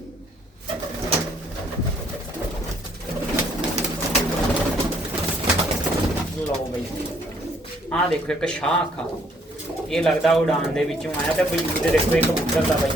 ਲਓ ਬਈ। ਆਹ ਦੇਖੋ ਇੱਕ ਸ਼ਾਹ ਅੱਖਾਂ ਇਹ ਲੱਗਦਾ ਉਡਾਨ ਦੇ ਵਿੱਚੋਂ ਆਇਆ ਤੇ ਵਜੂਦ ਦੇ ਦੇਖੋ ਇੱਕ ਕਬੂਤਰ ਦਾ ਬਈ।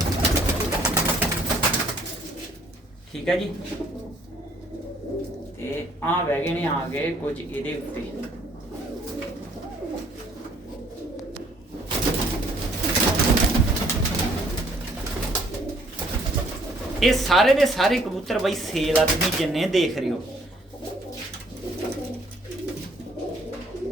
ਠੀਕ ਹੈ ਜੀ। ਤੇ ਆ ਬਹਿ ਗਏ ਨੇ ਆ ਗਏ ਕੁਝ ਇਹਦੇ ਉੱਤੇ। ਇਹ ਸਾਰੇ ਦੇ ਸਾਰੇ ਕਬੂਤਰ ਬਈ ਸੇਲ ਆ, ਤੁਸੀਂ ਜਿੰਨੇ ਦੇਖ ਰਹੇ ਹੋ।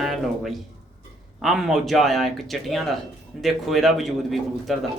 ਆ ਲਓ ਬਾਈ। ਆ ਮੌਜਾ ਆਇਆ ਇੱਕ ਚਟੀਆਂ ਦਾ। ਦੇਖੋ ਇਹਦਾ ਵਜੂਦ ਵੀ ਕਬੂਤਰ ਦਾ।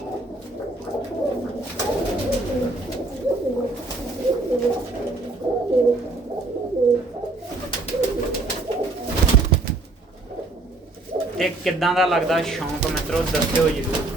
ਤੇ ਕਿੱਦਾਂ ਦਾ ਲੱਗਦਾ ਸ਼ੌਂਕ ਮਿੱਤਰੋ, ਦੱਸਿਓ ਜਰੂਰ।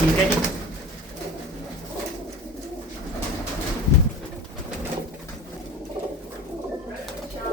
ਠੀਕ ਹੈ ਜੀ?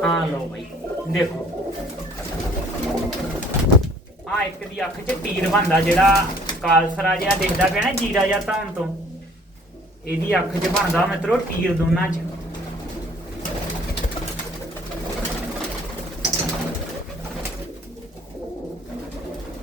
ਆ ਲਓ ਬਈ। ਦੇਖੋ। ਇੱਕ ਦੀ ਅੱਖ 'ਚ ਟੀਰ ਬੰਦਾ ਜਿਹੜਾ ਕਾਲਸਰਾ ਜਿਹਾ ਦਿਖਦਾ ਪਿਆ ਨਾ, ਜੀਰਾ ਜਿਹਾ ਧੌਣ ਤੋਂ। ਇਹਦੀ ਅੱਖ 'ਚ ਬਣਦਾ ਮਿੱਤਰੋ ਟੀਰ ਦੋਨਾਂ 'ਚ।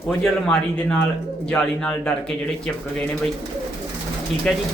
ਕੁਝ ਅਲਮਾਰੀ ਦੇ ਨਾਲ, ਜਾਲੀ ਨਾਲ ਡਰ ਕੇ ਜਿਹੜੇ ਚਿਪਕ ਗਏ ਨੇ ਬਈ। ਠੀਕ ਹੈ ਜੀ?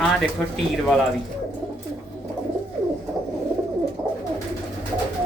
ਆਹ ਦੇਖੋ ਟੀਰ ਵਾਲਾ ਵੀ।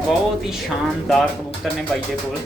ਬਹੁਤ ਹੀ ਸ਼ਾਨਦਾਰ ਕਬੂਤਰ ਨੇ ਬਾਈ ਦੇ ਕੋਲ।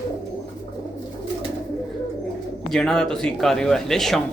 ਜਿਹਨਾਂ ਦਾ ਤੁਸੀਂ ਕਰ ਰਹੇ ਹੋ ਇਹਲੇ ਸ਼ੌਂਕ।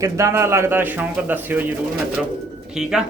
ਕਿੱਦਾਂ ਦਾ ਲੱਗਦਾ ਸ਼ੌਂਕ ਦੱਸਿਓ ਜਰੂਰ ਮਿੱਤਰੋ, ਠੀਕ ਆ?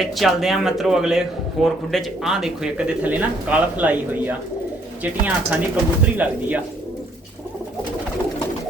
ਤੇ ਚੱਲਦੇ ਆ ਮਿੱਤਰੋ ਅਗਲੇ ਹੋਰ ਖੁੱਡੇ 'ਚ। ਆਹ ਦੇਖੋ ਇੱਕ ਦੇ ਥੱਲੇ ਨਾ ਕਾਲ ਫਲਾਈ ਹੋਈ ਆ। ਚਿੱਟੀਆਂ ਅੱਖਾਂ ਦੀ ਕਬੂਤਰੀ ਲੱਗਦੀ ਆ।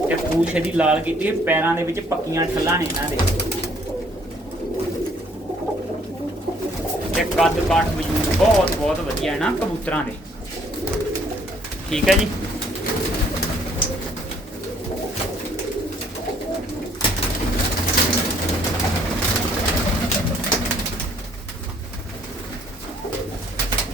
ਤੇ ਪੂਛ ਇਹਦੀ ਲਾਲ ਕੀਤੀ ਹੈ ਪੈਰਾਂ ਦੇ ਵਿੱਚ ਪੱਕੀਆਂ ਠੱਲਾਂ ਨੇ ਇਹਨਾਂ ਦੇ। ਤੇ ਕੱਦ ਕਾਠ ਵਜੂਦ ਬਹੁਤ ਬਹੁਤ ਵਧੀਆ ਹੈ ਨਾ ਕਬੂਤਰਾਂ ਦੇ। ਠੀਕ ਹੈ ਜੀ?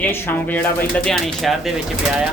ਇਹ ਸ਼ੌਂਕ ਜਿਹੜਾ ਬਈ ਲੁਧਿਆਣੇ ਸ਼ਹਿਰ ਦੇ ਵਿੱਚ ਪਿਆ ਆ।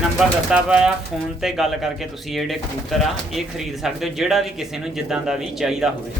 ਨੰਬਰ ਦਿੱਤਾ ਪਿਆ ਫੋਨ ਤੇ ਗੱਲ ਕਰਕੇ ਤੁਸੀਂ ਜਿਹੜੇ ਕਬੂਤਰ ਆ, ਇਹ ਖਰੀਦ ਸਕਦੇ ਹੋ, ਜਿਹੜਾ ਵੀ ਕਿਸੇ ਨੂੰ ਜਿੱਦਾਂ ਦਾ ਵੀ ਚਾਹੀਦਾ ਹੋਵੇ।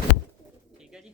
ਠੀਕ ਹੈ ਜੀ?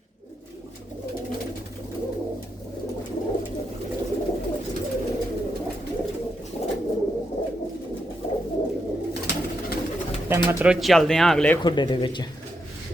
ਤੇ ਮਤਲਬ ਚੱਲਦੇ ਆਂ ਅਗਲੇ ਖੁੱਡੇ ਦੇ ਵਿੱਚ।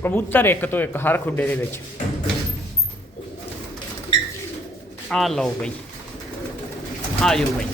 ਕਬੂਤਰ ਇੱਕ ਤੋਂ ਇੱਕ ਹਰ ਖੁੱਡੇ ਦੇ ਵਿੱਚ। ਆ ਲਓ ਬਈ। ਆ ਜਾਓ ਬਈ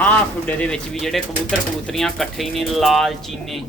ਆ ਖੁੱਡੇ ਦੇ ਵਿੱਚ ਵੀ ਜਿਹੜੇ ਕਬੂਤਰ ਕਬੂਤਰੀਆਂ ਇਕੱਠੇ ਹੀ ਨੇ, ਲਾਲ ਚੀਨੇ,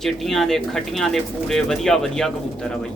ਚਿੱਟੀਆਂ ਦੇ, ਖੱਟੀਆਂ ਦੇ ਪੂਰੇ ਵਧੀਆ ਵਧੀਆ ਕਬੂਤਰ ਆ ਬਈ।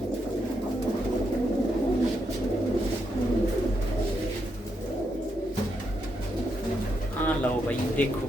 ਆ ਲਓ ਬਈ, ਦੇਖੋ।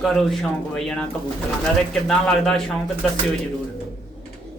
ਕਰੋ ਸ਼ੌਂਕ ਬਈ ਜਣਾ ਕਬੂਤਰਾਂ ਦਾ ਤੇ ਕਿੱਦਾਂ ਲੱਗਦਾ ਸ਼ੌਂਕ ਦੱਸਿਓ ਜਰੂਰ।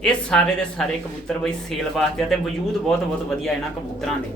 ਇਹ ਸਾਰੇ ਦੇ ਸਾਰੇ ਕਬੂਤਰ ਬਈ ਸੇਲ ਵਾਸਤੇ ਤੇ ਵਜੂਦ ਬਹੁਤ ਬਹੁਤ ਵਧੀਆ ਇਹਨਾਂ ਕਬੂਤਰਾਂ ਦੇ।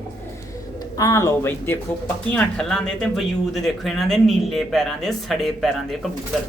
ਆ ਲਓ ਬਈ ਦੇਖੋ, ਪੱਕੀਆਂ ਠੱਲਾਂ ਦੇ ਤੇ ਵਜੂਦ ਦੇਖੋ ਇਹਨਾਂ ਦੇ ਨੀਲੇ ਪੈਰਾਂ ਦੇ, ਸੜੇ ਪੈਰਾਂ ਦੇ ਕਬੂਤਰ।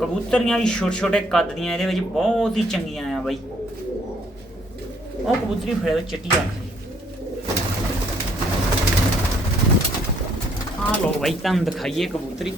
ਕਬੂਤਰੀਆਂ ਵੀ ਛੋਟੇ ਛੋਟੇ ਕੱਦ ਦੀਆਂ ਇਹਦੇ ਵਿੱਚ ਬਹੁਤ ਹੀ ਚੰਗੀਆਂ ਆ ਬਾਈ। ਉਹ ਕਬੂਤਰੀ ਫੜੇ ਚਿੱਟੀ ਆ ਦੀ ਲਓ ਬਾਈ ਤੁਹਾਨੂੰ ਦਿਖਾਈਏ ਕਬੂਤਰੀ।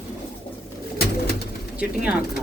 ਚਿੱਟੀਆਂ ਅੱਖਾਂ।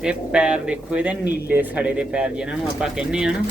ਤੇ ਪੈਰ ਦੇਖੋ, ਇਹਦੇ ਨੀਲੇ ਸੜੇ ਦੇ ਪੈਰ ਜਿਹਨਾਂ ਨੂੰ ਆਪਾਂ ਕਹਿੰਦੇ ਆ ਨਾ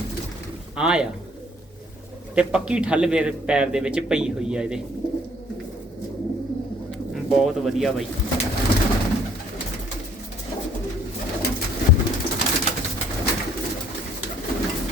ਆ ਆ। ਤੇ ਪੱਕੀ ਠੱਲ ਵੇ ਪੈਰ ਦੇ ਵਿੱਚ ਪਈ ਹੋਈ ਆ ਇਹਦੇ। ਬਹੁਤ ਵਧੀਆ ਬਾਈ।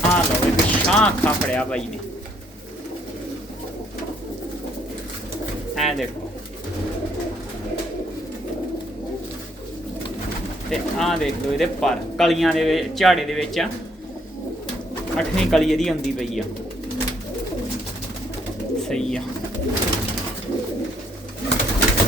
ਆ ਲਓ, ਇੱਕ ਸ਼ਾਹ ਅੱਖਾਂ ਫੜਿਆ ਬਾਈ ਨੇ। ਐ ਦੇਖੋ। ਤੇ ਆਹ ਦੇਖ ਲਓ ਇਹਦੇ ਪਰ, ਕਲੀਆਂ ਦੇ ਵਿੱਚ, ਝਾੜੇ ਦੇ ਵਿੱਚ ਆ। ਅੱਠਵੀਂ ਕਲੀ ਇਹਦੀ ਆਉਂਦੀ ਪਈ ਆ। ਸਹੀ ਆ।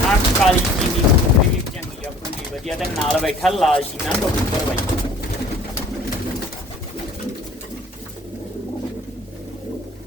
ਆ ਕਾਲੀ ਚੀਨੀ ਕਬੂਤਰੀ ਵੀ ਚੰਗੀ ਆ ਪੂਰੀ ਵਧੀਆ, ਤੇ ਨਾਲ ਬੈਠਾ ਲਾਲ ਚੀਨਾ ਕਬੂਤਰ ਬਾਈ।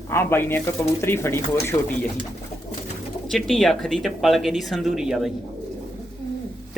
ਆ ਬਾਈ ਨੇ ਇੱਕ ਕਬੂਤਰੀ ਫੜੀ, ਹੋਰ ਛੋਟੀ ਜਿਹੀ। ਚਿੱਟੀ ਅੱਖ ਦੀ ਤੇ ਪਲਕ ਇਹਦੀ ਸੰਧੂਰੀ ਆ ਬਾਈ।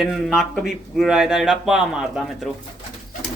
ਤੇ ਨੱਕ ਵੀ ਪੂਰਾ ਇਹਦਾ ਜਿਹੜਾ ਭਾ ਮਾਰਦਾ ਮਿੱਤਰੋ,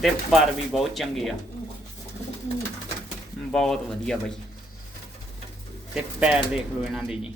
ਤੇ ਪਰ ਵੀ ਬਹੁਤ ਚੰਗੇ ਆ। ਬਹੁਤ ਵਧੀਆ ਬਾਈ। ਤੇ ਪੈਰ ਦੇਖ ਲਓ ਇਹਨਾਂ ਦੇ ਜੀ।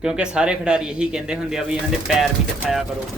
ਕਿਉਂਕਿ ਸਾਰੇ ਖਿਡਾਰੀ ਇਹੀ ਕਹਿੰਦੇ ਹੁੰਦੇ ਆ ਵੀ ਇਹਨਾਂ ਦੇ ਪੈਰ ਵੀ ਦਿਖਾਇਆ ਕਰੋ।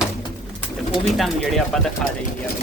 ਤੇ ਉਹ ਵੀ ਤੁਹਾਨੂੰ ਜਿਹੜੇ ਆਪਾਂ ਦਿਖਾ ਦੇਈਏ ਆ ਬਈ।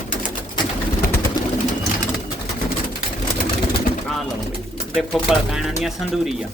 ਆ ਲਓ ਬਈ। ਦੇਖੋ ਪਲਕਾਂ ਇਹਨਾਂ ਦੀਆਂ ਸੰਧੂਰੀ ਆ।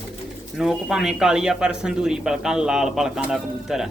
ਨੋਕ ਭਾਵੇਂ ਕਾਲੀ ਆ ਪਰ ਸੰਧੂਰੀ ਪਲਕਾਂ, ਲਾਲ ਪਲਕਾਂ ਦਾ ਕਬੂਤਰ ਆ।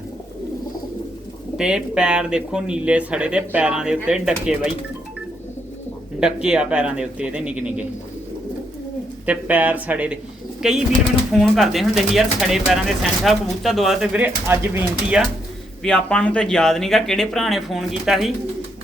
ਤੇ ਪੈਰ ਦੇਖੋ ਨੀਲੇ ਸੜੇ ਦੇ ਪੈਰਾਂ ਦੇ ਉੱਤੇ ਡੱਕੇ ਬਾਈ। ਡੱਕੇ ਆ ਪੈਰਾਂ ਦੇ ਉੱਤੇ, ਇਹਦੇ ਨਿੱਕੇ ਨਿੱਕੇ। ਤੇ ਪੈਰ ਸੜੇ ਦੇ। ਕਈ ਵੀਰ ਮੈਨੂੰ ਫੋਨ ਕਰਦੇ ਹੁੰਦੇ ਸੀ, ਯਾਰ ਸੜੇ ਪੈਰਾਂ ਦੇ ਸੈਂਸਾ ਕਬੂਤਰ ਦਵਾ ਤੇ ਵੀਰੇ ਅੱਜ ਬੇਨਤੀ ਆ ਵੀ ਆਪਾਂ ਨੂੰ ਤੇ ਯਾਦ ਨਹੀਂਗਾ ਕਿਹੜੇ ਭਰਾ ਨੇ ਫੋਨ ਕੀਤਾ ਸੀ,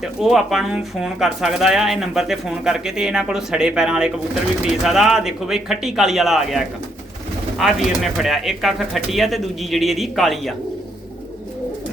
ਤੇ ਉਹ ਆਪਾਂ ਨੂੰ ਫੋਨ ਕਰ ਸਕਦਾ ਆ, ਇਹ ਨੰਬਰ ਤੇ ਫੋਨ ਕਰਕੇ ਤੇ ਇਹਨਾਂ ਕੋਲੋਂ ਸੜੇ ਪੈਰਾਂ ਵਾਲੇ ਕਬੂਤਰ ਵੀ ਖਰੀਦ ਸਕਦਾ। ਆ ਦੇਖੋ ਬਈ, ਖੱਟੀ ਕਾਲੀ ਵਾਲਾ ਆ ਗਿਆ ਇੱਕ। ਆ ਵੀਰ ਨੇ ਫੜਿਆ, ਇੱਕ ਅੱਖ ਖੱਟੀ ਆ ਤੇ ਦੂਜੀ ਜਿਹੜੀ ਇਹਦੀ ਕਾਲੀ ਆ।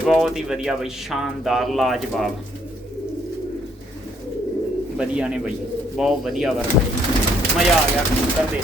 ਬਹੁਤ ਹੀ ਵਧੀਆ ਬਈ, ਸ਼ਾਨਦਾਰ, ਲਾਜਵਾਬ। ਵਧੀਆ ਨੇ ਬਈ, ਬਹੁਤ ਵਧੀਆ ਵਰ ਮਜ਼ਾ ਆ ਗਿਆ ਕਬੂਤਰ ਦੇ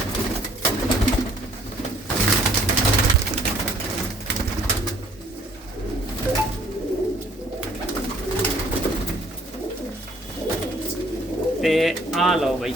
ਤੇ ਆ ਲਓ ਬਈ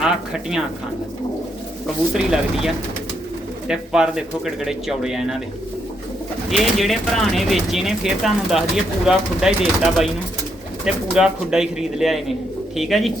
ਆ ਖਟੀਆਂ ਅੱਖਾਂ। ਕਬੂਤਰੀ ਲੱਗਦੀ ਆ। ਤੇ ਪਰ ਦੇਖੋ ਕਿੜਕੜੇ ਚੌੜੇ ਆ ਇਹਨਾਂ ਦੇ। ਇਹ ਜਿਹੜੇ ਭਰਾ ਨੇ ਵੇਚੇ ਨੇ, ਫਿਰ ਤੁਹਾਨੂੰ ਦੱਸ ਦਈਏ, ਪੂਰਾ ਖੁੱਡਾ ਹੀ ਦੇਤਾ ਬਾਈ ਨੂੰ ਤੇ ਪੂਰਾ ਖੁੱਡਾ ਹੀ ਖਰੀਦ ਲਿਆ ਇਹਨੇ ਠੀਕ ਹੈ ਜੀ?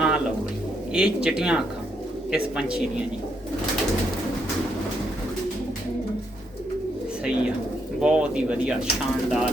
ਆ ਲਓ ਬਈ, ਇਹ ਚਟੀਆਂ ਅੱਖਾਂ, ਇਸ ਪੰਛੀ ਦੀਆਂ ਜੀ। ਸਹੀ ਆ, ਬਹੁਤ ਹੀ ਵਧੀਆ, ਸ਼ਾਨਦਾਰ।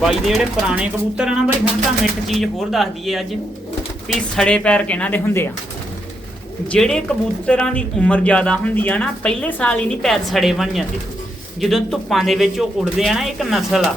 ਬਾਈ ਦੇ ਜਿਹੜੇ ਪੁਰਾਣੇ ਕਬੂਤਰ ਆ ਨਾ ਬਾਈ, ਹੁਣ ਤੁਹਾਨੂੰ ਇੱਕ ਚੀਜ਼ ਹੋਰ ਦੱਸ ਦਈਏ ਅੱਜ ਵੀ ਸੜੇ ਪੈਰ ਕਿਹਨਾਂ ਦੇ ਹੁੰਦੇ ਆ। ਜਿਹੜੇ ਕਬੂਤਰਾਂ ਦੀ ਉਮਰ ਜ਼ਿਆਦਾ ਹੁੰਦੀ ਆ ਨਾ, ਪਹਿਲੇ ਸਾਲ ਹੀ ਨਹੀਂ ਪੈਰ ਸੜੇ ਬਣ ਜਾਂਦੇ। ਜਦੋਂ ਧੁੱਪਾਂ ਦੇ ਵਿੱਚ ਉਹ ਉੱਡਦੇ ਆ ਨਾ, ਇੱਕ ਨਸਲ ਆ,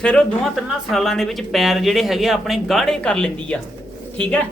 ਫਿਰ ਉਹ ਦੋਹਾਂ ਤਿੰਨਾਂ ਸਾਲਾਂ ਦੇ ਵਿੱਚ ਪੈਰ ਜਿਹੜੇ ਹੈਗੇ ਆ, ਆਪਣੇ ਗਾੜੇ ਕਰ ਲੈਂਦੀ ਆ। ਠੀਕ ਹੈ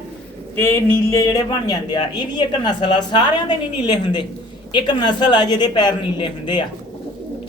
ਤੇ ਨੀਲੇ ਜਿਹੜੇ ਬਣ ਜਾਂਦੇ ਆ, ਇਹ ਵੀ ਇੱਕ ਨਸਲ ਆ, ਸਾਰਿਆਂ ਦੇ ਨਹੀਂ ਨੀਲੇ ਹੁੰਦੇ। ਇੱਕ ਨਸਲ ਆ ਜਿਹਦੇ ਪੈਰ ਨੀਲੇ ਹੁੰਦੇ ਆ।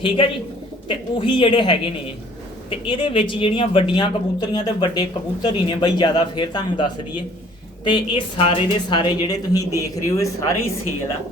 ਠੀਕ ਹੈ ਜੀ? ਤੇ ਉਹੀ ਜਿਹੜੇ ਹੈਗੇ ਨੇ ਤੇ ਇਹਦੇ ਵਿੱਚ ਜਿਹੜੀਆਂ ਵੱਡੀਆਂ ਕਬੂਤਰੀਆਂ ਤੇ ਵੱਡੇ ਕਬੂਤਰ ਹੀ ਨੇ ਬਈ, ਜ਼ਿਆਦਾ ਫੇਰ ਤੁਹਾਨੂੰ ਦੱਸ ਦਈਏ। ਤੇ ਇਹ ਸਾਰੇ ਦੇ ਸਾਰੇ ਜਿਹੜੇ ਤੁਸੀਂ ਦੇਖ ਰਹੇ ਹੋ, ਇਹ ਸਾਰੇ ਹੀ ਸੇਲ ਆ।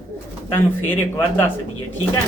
ਤੁਹਾਨੂੰ ਫੇਰ ਇੱਕ ਵਾਰ ਦੱਸ ਦਈਏ, ਠੀਕ ਹੈ?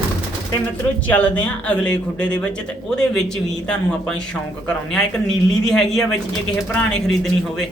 ਤੇ ਮਿੱਤਰੋ, ਚੱਲਦੇ ਆ ਅਗਲੇ ਖੁੱਡੇ ਦੇ ਵਿੱਚ ਤੇ ਉਹਦੇ ਵਿੱਚ ਵੀ ਤੁਹਾਨੂੰ ਆਪਾਂ ਸ਼ੌਂਕ ਕਰਾਉਂਦੇ ਆ ਇੱਕ ਨੀਲੀ ਦੀ ਹੈਗੀ ਆ ਵਿੱਚ, ਜੇ ਕਿਸੇ ਭਰਾ ਨੇ ਖਰੀਦਣੀ ਹੋਵੇ।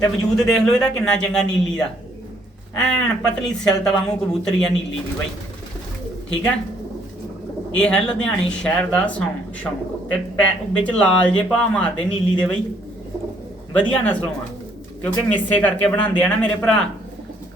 ਤੇ ਵਜੂਦ ਦੇਖ ਲਓ ਇਹਦਾ ਕਿੰਨਾ ਚੰਗਾ ਨੀਲੀ ਦਾ। ਐਨ ਪਤਲੀ ਸਿਲਤ ਵਾਂਗੂ ਕਬੂਤਰੀ ਆ ਨੀਲੀ ਦੀ ਬਾਈ। ਠੀਕ ਹੈ? ਇਹ ਹੈ ਲੁਧਿਆਣੇ ਸ਼ਹਿਰ ਦਾ ਸ਼ੌਂਕ। ਤੇ ਵਿੱਚ ਲਾਲ ਜੇ ਭਾ ਮਾਰਦੇ, ਨੀਲੀ ਦੇ ਬਈ। ਵਧੀਆ ਨਸਲੋਂ ਆ। ਕਿਉਂਕਿ ਮਿੱਸੇ ਕਰਕੇ ਬਣਾਉਂਦੇ ਆ ਨਾ ਮੇਰੇ ਭਰਾ।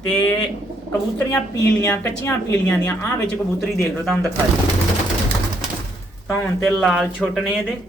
ਤੇ ਕਬੂਤਰੀਆਂ ਪੀਲੀਆਂ, ਕੱਚੀਆਂ ਪੀਲੀਆਂ ਦੀਆਂ, ਆਹ ਵਿੱਚ ਕਬੂਤਰੀ ਦੇਖ ਲਓ, ਤੁਹਾਨੂੰ ਦਿਖਾ ਦਿਓ ਧੌਣ ਤੇ ਲਾਲ ਛੁੱਟ ਨੇ ਇਹਦੇ।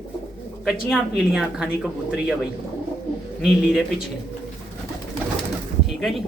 ਕੱਚੀਆਂ ਪੀਲੀਆਂ ਅੱਖਾਂ ਦੀ ਕਬੂਤਰੀ ਆ ਬਈ। ਨੀਲੀ ਦੇ ਪਿੱਛੇ। ਠੀਕ ਹੈ ਜੀ?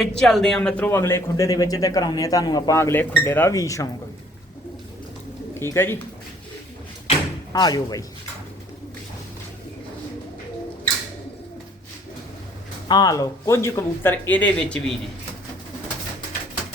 ਤੇ ਚੱਲਦੇ ਆ ਮਿੱਤਰੋ ਅਗਲੇ ਖੁੱਡੇ ਦੇ ਵਿੱਚ ਤੇ ਕਰਾਉਨੇ ਆ ਤੁਹਾਨੂੰ ਆਪਾਂ ਅਗਲੇ ਖੁੱਡੇ ਦਾ ਵੀ ਸ਼ੌਂਕ। ਠੀਕ ਹੈ ਜੀ? ਆ ਜਾਓ ਬਾਈ। ਆ ਲਓ, ਕੁਝ ਕਬੂਤਰ ਇਹਦੇ ਵਿੱਚ ਵੀ ਨੇ।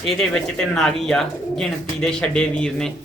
ਇਹਦੇ ਵਿੱਚ ਤੇ ਨਾਗੀ ਆ, ਗਿਣਤੀ ਦੇ ਛੱਡੇ ਵੀਰ ਨੇ,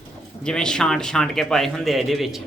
ਜਿਵੇਂ ਛਾਂਟ ਛਾਂਟ ਕੇ ਪਾਏ ਹੁੰਦੇ ਆ ਇਹਦੇ ਵਿੱਚ।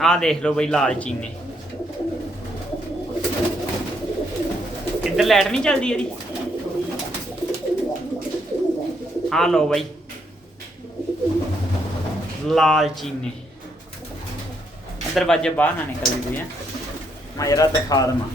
ਆਹ ਦੇਖ ਲਓ ਬਈ, ਲਾਲ ਚੀਨੇ। ਇੱਧਰ ਲਾਈਟ ਨਹੀਂ ਚੱਲਦੀ ਇਹਦੀ? ਆ ਲਓ ਬਾਈ। ਲਾਲ ਚੀਨੇ। ਦਰਵਾਜ਼ੇ ਬਾਹਰ ਨਾ ਨਿਕਲਦੀ ਕੋਈ ਹੈ ਮੈਂ ਜਰਾ ਦਿਖਾ ਦਵਾਂ।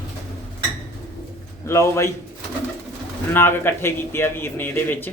ਲਓ ਬਾਈ। ਨਾਗ ਇਕੱਠੇ ਕੀਤੇ ਆ ਵੀਰ ਨੇ ਇਹਦੇ ਵਿੱਚ।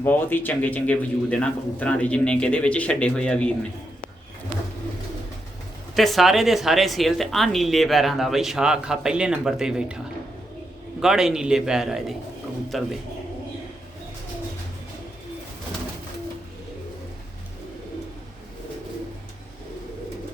ਬਹੁਤ ਹੀ ਚੰਗੇ ਚੰਗੇ ਵਜੂਦ ਇਹਨਾਂ ਕਬੂਤਰਾਂ ਦੇ, ਜਿੰਨੇ ਕਿ ਇਹਦੇ ਵਿੱਚ ਛੱਡੇ ਹੋਏ ਆ ਵੀਰ ਨੇ। ਤੇ ਸਾਰੇ ਦੇ ਸਾਰੇ ਸੇਲ ਤੇ ਆ ਨੀਲੇ ਪੈਰਾਂ ਦਾ ਬਈ ਸ਼ਾਹ ਅੱਖਾ ਪਹਿਲੇ ਨੰਬਰ ਤੇ ਬੈਠਾ। ਗਾੜੇ ਨੀਲੇ ਪੈਰ ਆ ਇਹਦੇ, ਕਬੂਤਰ ਦੇ।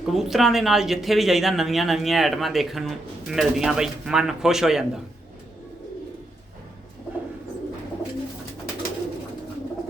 ਕਬੂਤਰਾਂ ਦੇ ਨਾਲ ਜਿੱਥੇ ਵੀ ਜਾਈਦਾ, ਨਵੀਆਂ ਨਵੀਆਂ ਆਈਟਮਾਂ ਦੇਖਣ ਨੂੰ ਮਿਲਦੀਆਂ ਬਈ, ਮਨ ਖੁਸ਼ ਹੋ ਜਾਂਦਾ।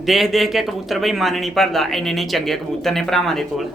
ਦੇਖ ਦੇਖ ਕੇ ਕਬੂਤਰ ਬਈ ਮਨ ਨਹੀਂ ਭਰਦਾ ਇੰਨੇ ਨੇ ਚੰਗੇ ਕਬੂਤਰ ਨੇ ਭਰਾਵਾਂ ਦੇ ਕੋਲ।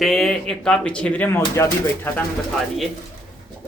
ਤੇ ਇੱਕ ਆ ਪਿੱਛੇ ਵੀਰੇ ਮੌਜਾ ਵੀ ਬੈਠਾ, ਤੁਹਾਨੂੰ ਦਿਖਾ ਦਈਏ।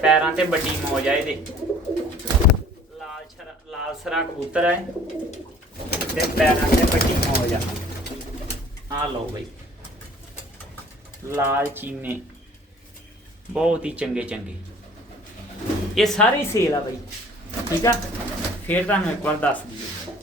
ਪੈਰਾਂ ਤੇ ਵੱਡੀ ਮੌਜ ਆ ਇਹਦੇ। ਲਾਲ ਛਰਾ, ਲਾਲ ਸਰਾ ਕਬੂਤਰ ਹੈ ਤੇ ਪੈਰਾਂ ਤੇ ਵੱਡੀ ਮੌਜ ਆ। ਆ ਲਓ ਬਈ। ਲਾਲ ਚੀਨੇ। ਬਹੁਤ ਹੀ ਚੰਗੇ ਚੰਗੇ ਇਹ ਸਾਰੇ ਸੇਲ ਆ ਬਈ। ਠੀਕ ਆ? ਫੇਰ ਤੁਹਾਨੂੰ ਇੱਕ ਵਾਰ ਦੱਸ ਦਈਏ।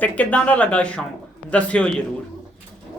ਤੇ ਕਿੱਦਾਂ ਦਾ ਲੱਗਾ ਸ਼ੌਂਕ? ਦੱਸਿਓ ਜਰੂਰ।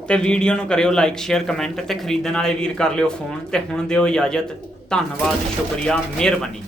ਤੇ ਵੀਡੀਓ ਨੂੰ ਕਰਿਓ ਲਾਈਕ ਸ਼ੇਅਰ ਕਮੈਂਟ ਤੇ ਖਰੀਦਣ ਵਾਲੇ ਵੀਰ ਕਰ ਲਿਓ ਫੋਨ ਤੇ ਹੁਣ ਦਿਓ ਇਜਾਜ਼ਤ। ਧੰਨਵਾਦ, ਸ਼ੁਕਰੀਆ, ਮਿਹਰਬਾਨੀ।